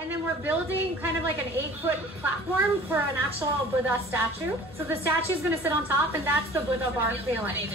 And then we're building kind of like an eight foot platform for an actual Buddha statue. So the statue is going to sit on top, and that's the Buddha bar feeling.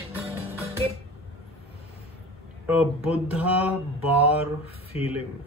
A Buddha bar feeling.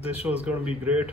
This show is going to be great.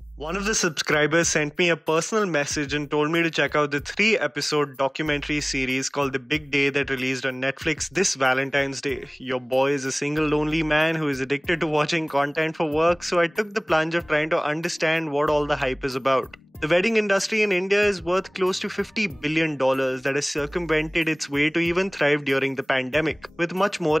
One of the subscribers sent me a personal message and told me to check out the three episode documentary series called The Big Day that released on Netflix this Valentine's Day. Your boy is a single lonely man who is addicted to watching content for work, so I took the plunge of trying to understand what all the hype is about. The wedding industry in India is worth close to $50 billion that has circumvented its way to even thrive during the pandemic, with much more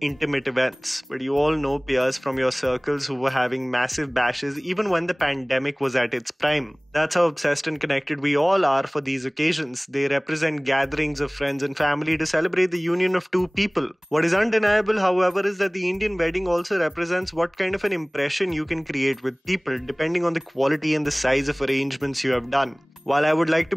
intimate events. But you all know peers from your circles who were having massive bashes even when the pandemic was at its prime. That's how obsessed and connected we all are for these occasions. They represent gatherings of friends and family to celebrate the union of two people. What is undeniable, however, is that the Indian wedding also represents what kind of an impression you can create with people, depending on the quality and the size of arrangements you have done. While I would like to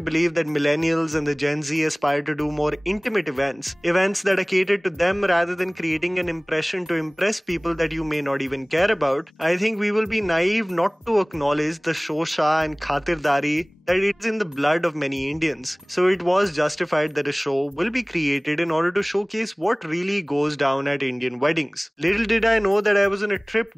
believe that millennials and the Gen Z aspire to do more intimate events, events that are catered to them rather than creating an impression to impress people that you may not even care about, I think we will be naive not to acknowledge the shosha and khatirdari that it is in the blood of many Indians. So it was justified that a show will be created in order to showcase what really goes down at Indian weddings. Little did I know that I was on a trip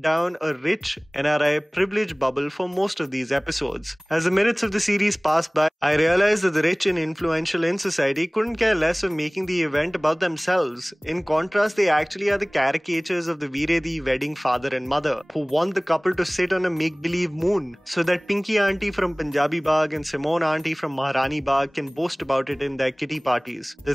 down a rich NRI privilege bubble for most of these episodes. As the minutes of the series passed by, I realized that the rich and influential in society couldn't care less of making the event about themselves. In contrast, they actually are the caricatures of the Veere Di wedding father and mother, who want the couple to sit on a make-believe moon so that Pinky Auntie from Punjabi Bagh and Simone Auntie from Maharani Bagh can boast about it in their kitty parties. The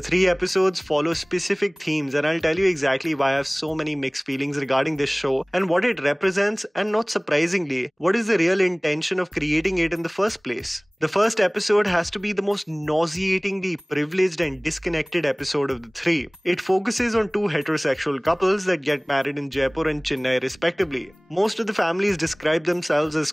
three episodes follow specific themes, and I'll tell you exactly why I have so many mixed feelings regarding this show and what it represents, and not surprisingly, what is the real intention of creating it in the first place. The first episode has to be the most nauseatingly privileged and disconnected episode of the three. It focuses on two heterosexual couples that get married in Jaipur and Chennai, respectively. Most of the families describe themselves as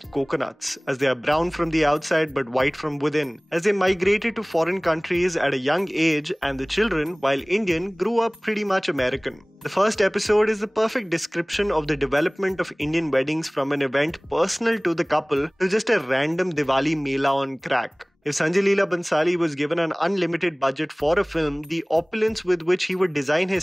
coconuts, as they are brown from the outside but white from within, as they migrated to foreign countries at a young age, and the children, while Indian, grew up pretty much American. The first episode is the perfect description of the development of Indian weddings from an event personal to the couple to just a random Diwali Mela on crack. If Sanjay Leela Bhansali was given an unlimited budget for a film, the opulence with which he would design his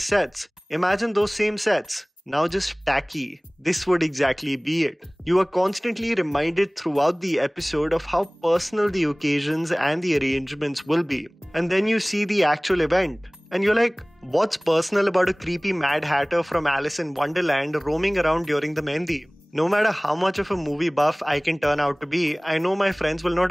sets, imagine those same sets. Now just tacky. This would exactly be it. You are constantly reminded throughout the episode of how personal the occasions and the arrangements will be. And then you see the actual event. And you're like, what's personal about a creepy Mad Hatter from Alice in Wonderland roaming around during the Mehndi? No matter how much of a movie buff I can turn out to be, I know my friends will not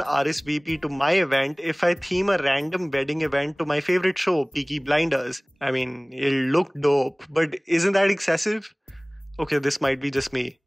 RSVP to my event if I theme a random wedding event to my favorite show, Peaky Blinders. I mean, it'll look dope, but isn't that excessive? Okay, this might be just me.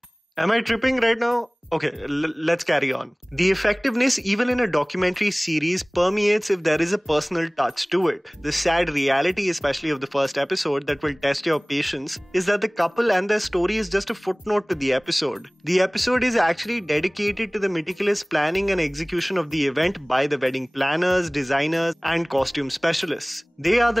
Am I tripping right now? Okay, let's carry on. The effectiveness, even in a documentary series, permeates if there is a personal touch to it. The sad reality, especially of the first episode, that will test your patience is that the couple and their story is just a footnote to the episode. The episode is actually dedicated to the meticulous planning and execution of the event by the wedding planners, designers, and costume specialists. They are the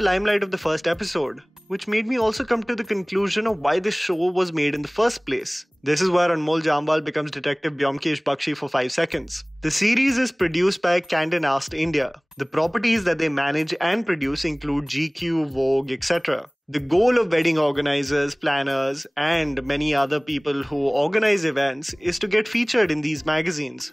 limelight of the first episode which made me also come to the conclusion of why this show was made in the first place. This is where Anmol Jamwal becomes Detective Byomkesh Bakshi for 5 seconds. The series is produced by Condé Nast India. The properties that they manage and produce include GQ, Vogue, etc. The goal of wedding organizers, planners, and many other people who organize events is to get featured in these magazines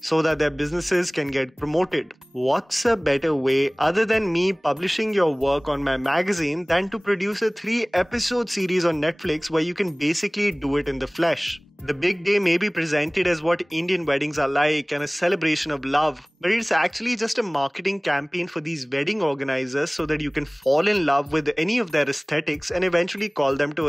so that their businesses can get promoted. What's a better way, other than me publishing your work on my magazine, than to produce a three episode series on Netflix where you can basically do it in the flesh? The big day may be presented as what Indian weddings are like and a celebration of love, but it's actually just a marketing campaign for these wedding organizers so that you can fall in love with any of their aesthetics and eventually call them to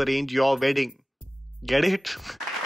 arrange your wedding. Get it?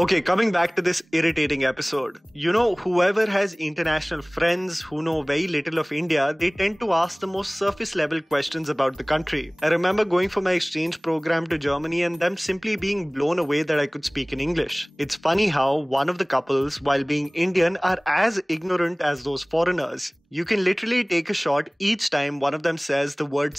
Okay, coming back to this irritating episode. You know, whoever has international friends who know very little of India, they tend to ask the most surface level questions about the country. I remember going for my exchange program to Germany and them simply being blown away that I could speak in English. It's funny how one of the couples, while being Indian, are as ignorant as those foreigners. You can literally take a shot each time one of them says the word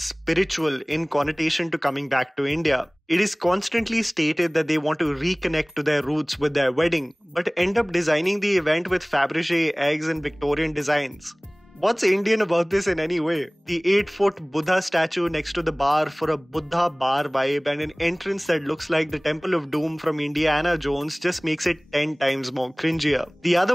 spiritual in connotation to coming back to India. It is constantly stated that they want to reconnect to their roots with their wedding, but end up designing the event with Fabergé eggs and Victorian designs. What's Indian about this in any way? The 8 foot Buddha statue next to the bar for a Buddha bar vibe and an entrance that looks like the Temple of Doom from Indiana Jones just makes it 10 times more cringier. The other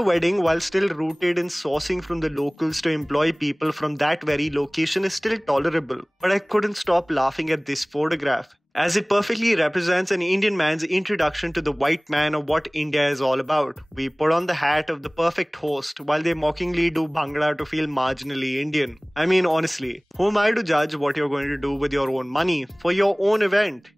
wedding, while still rooted in sourcing from the locals to employ people from that very location, is still tolerable. But I couldn't stop laughing at this photograph as it perfectly represents an Indian man's introduction to the white man of what India is all about. We put on the hat of the perfect host while they mockingly do Bhangra to feel marginally Indian. I mean, honestly, who am I to judge what you're going to do with your own money for your own event?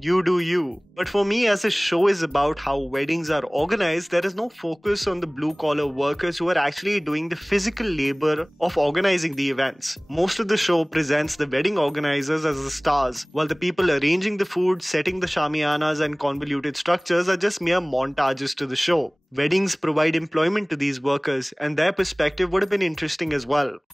You do you. But for me, as the show is about how weddings are organized, there is no focus on the blue collar workers who are actually doing the physical labor of organizing the events. Most of the show presents the wedding organizers as the stars, while the people arranging the food, setting the shamianas, and convoluted structures are just mere montages to the show. Weddings provide employment to these workers, and their perspective would have been interesting as well.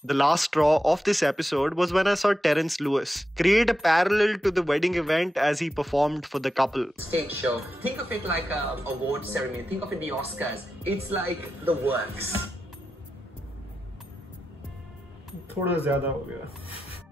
The last straw of this episode was when I saw Terence Lewis create a parallel to the wedding event as he performed for the couple. Stage show. Think of it like a award ceremony. Think of it the Oscars. It's like the works.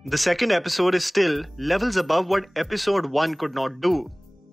The second episode is still levels above what episode 1 could not do.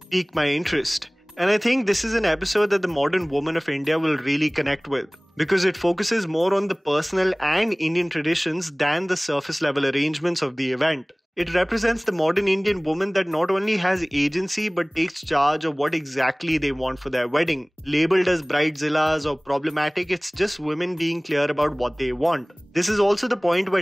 Pique my interest. And I think this is an episode that the modern woman of India will really connect with because it focuses more on the personal and Indian traditions than the surface level arrangements of the event. It represents the modern Indian woman that not only has agency but takes charge of what exactly they want for their wedding. Labeled as bridezillas or problematic, it's just women being clear about what they want. This is also the point why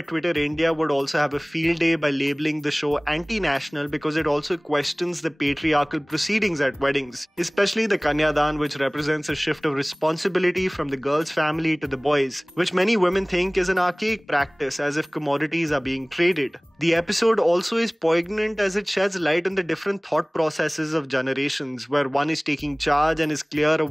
Twitter India would also have a field day by labeling the show anti national because it also questions the patriarchal proceedings at weddings, especially the Kanyadan, which represents a shift of responsibility from the girl's family to the boys, which many women think is an archaic practice as if commodities are being traded. The episode also is poignant as it sheds light on the different thought processes of generations, where one is taking charge and is clear of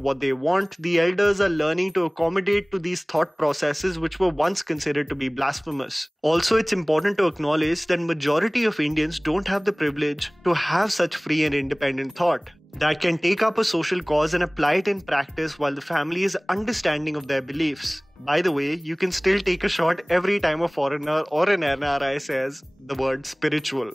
what they want. The elders are learning to accommodate to these thought processes which were once considered considered to be blasphemous. Also, it's important to acknowledge that majority of Indians don't have the privilege to have such free and independent thought that can take up a social cause and apply it in practice while the family is understanding of their beliefs. By the way, you can still take a shot every time a foreigner or an NRI says the word spiritual.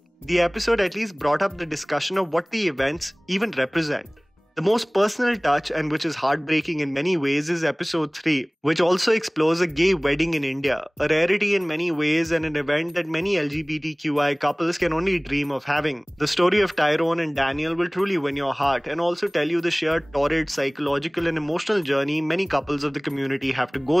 The episode at least brought up the discussion of what the events even represent. The most personal touch and which is heartbreaking in many ways is episode 3, which also explores a gay wedding in India, a rarity in many ways and an event that many LGBTQI couples can only dream of having. The story of Tyrone and Daniel will truly win your heart and also tell you the sheer torrid psychological and emotional journey many couples of the community have to go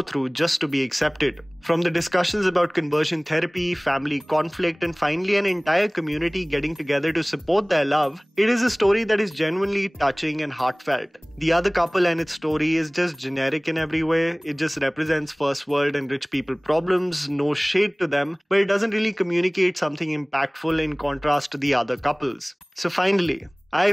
through just to be accepted. From the discussions about conversion therapy, family conflict, and finally an entire community getting together to support their love, it is a story that is genuinely touching and heartfelt. The other couple and its story is just generic in every way. It just represents first world and rich people problems, no shade to them, but it doesn't really communicate something impactful in contrast to the other couples. So finally, I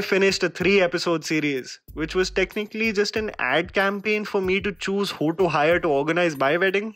finished a three episode series, which was technically just an ad campaign for me to choose who to hire to organize my wedding.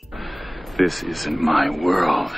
This isn't my world.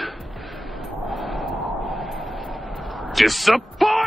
Disappointed!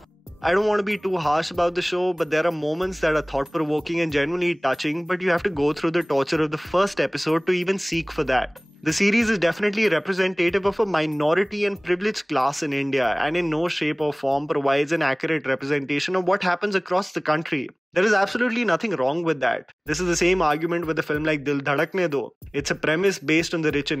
I don't want to be too harsh about the show, but there are moments that are thought provoking and genuinely touching, but you have to go through the torture of the first episode to even seek for that. The series is definitely representative of a minority and privileged class in India, and in no shape or form provides an accurate representation of what happens across the country. There is absolutely nothing wrong with that. This is the same argument with a film like Dil Dhadakne Do. It's a premise based on the rich and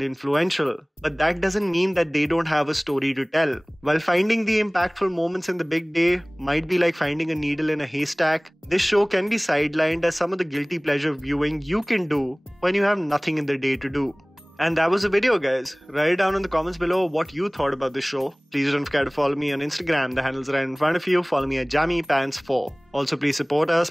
influential, but that doesn't mean that they don't have a story to tell. While finding the impactful moments in the big day might be like finding a needle in a haystack, this show can be sidelined as some of the guilty pleasure viewing you can do when you have nothing in the day to do. And that was the video, guys. Write down in the comments below what you thought about the show. Please don't forget to follow me on Instagram. The handle's right in front of you. Follow me at JammyPants4. Also, please support us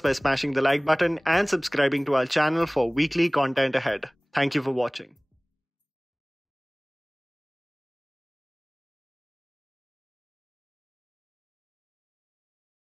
by smashing the like button and subscribing to our channel for weekly content ahead. Thank you for watching.